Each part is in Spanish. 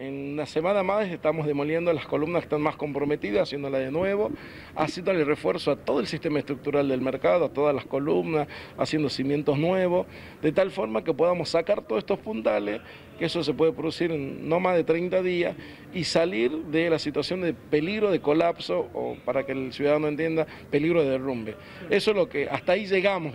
En una semana más estamos demoliendo las columnas que están más comprometidas, haciéndola de nuevo, haciéndole refuerzo a todo el sistema estructural del mercado, a todas las columnas, haciendo cimientos nuevos, de tal forma que podamos sacar todos estos puntales, que eso se puede producir en no más de 30 días, y salir de la situación de peligro de colapso, o para que el ciudadano entienda, peligro de derrumbe. Eso es lo que, hasta ahí llegamos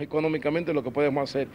económicamente, lo que podemos hacer.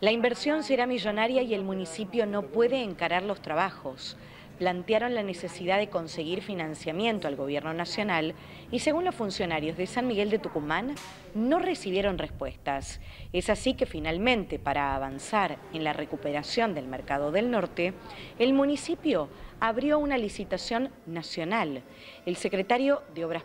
La inversión será millonaria y el municipio no puede encarar los trabajos plantearon la necesidad de conseguir financiamiento al gobierno nacional y según los funcionarios de San Miguel de Tucumán no recibieron respuestas. Es así que finalmente para avanzar en la recuperación del mercado del norte, el municipio abrió una licitación nacional. El secretario de Obras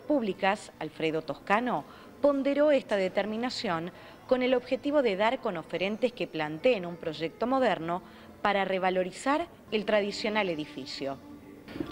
Públicas, Alfredo Toscano, ponderó esta determinación con el objetivo de dar con oferentes que planteen un proyecto moderno para revalorizar el tradicional edificio.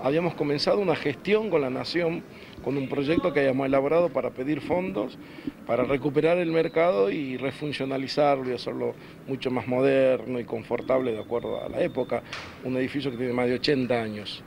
Habíamos comenzado una gestión con la Nación, con un proyecto que habíamos elaborado para pedir fondos, para recuperar el mercado y refuncionalizarlo y hacerlo mucho más moderno y confortable de acuerdo a la época, un edificio que tiene más de 80 años.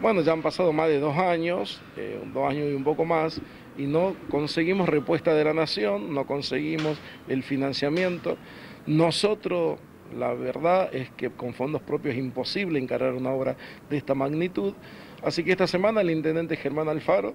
Bueno, ya han pasado más de dos años, eh, dos años y un poco más, y no conseguimos respuesta de la Nación, no conseguimos el financiamiento. Nosotros la verdad es que con fondos propios es imposible encarar una obra de esta magnitud. Así que esta semana el intendente Germán Alfaro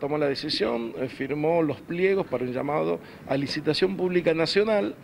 tomó la decisión, eh, firmó los pliegos para un llamado a licitación pública nacional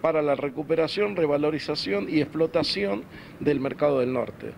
para la recuperación, revalorización y explotación del mercado del norte.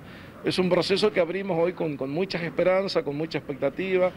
Es un proceso que abrimos hoy con, con muchas esperanzas, con mucha expectativa.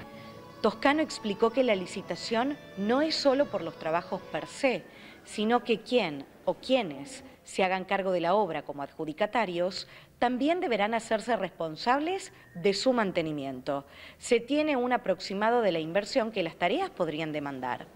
Toscano explicó que la licitación no es solo por los trabajos per se, sino que quién o quienes se hagan cargo de la obra como adjudicatarios, también deberán hacerse responsables de su mantenimiento. Se tiene un aproximado de la inversión que las tareas podrían demandar.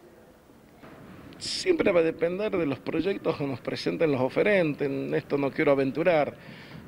Siempre va a depender de los proyectos que nos presenten los oferentes, en esto no quiero aventurar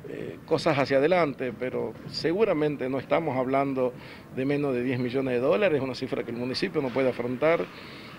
eh, cosas hacia adelante, pero seguramente no estamos hablando de menos de 10 millones de dólares, una cifra que el municipio no puede afrontar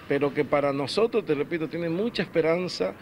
pero que para nosotros, te repito, tiene mucha esperanza,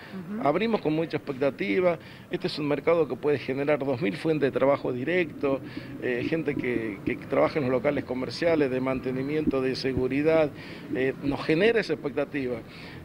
abrimos con mucha expectativa, este es un mercado que puede generar 2.000 fuentes de trabajo directo, eh, gente que, trabaja en los locales comerciales, de mantenimiento, de seguridad, eh, nos genera esa expectativa.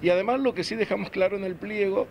Y además lo que sí dejamos claro en el pliego,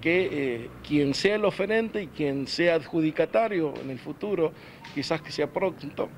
que eh, quien sea el oferente y quien sea adjudicatario en el futuro, quizás que sea pronto,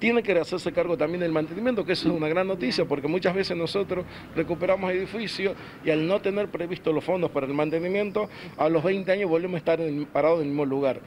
tiene que hacerse cargo también del mantenimiento, que eso es una gran noticia, porque muchas veces nosotros recuperamos edificios y al no tener previsto los fondos para el mantenimiento, a los 20 años volvemos a estar parados en el mismo lugar.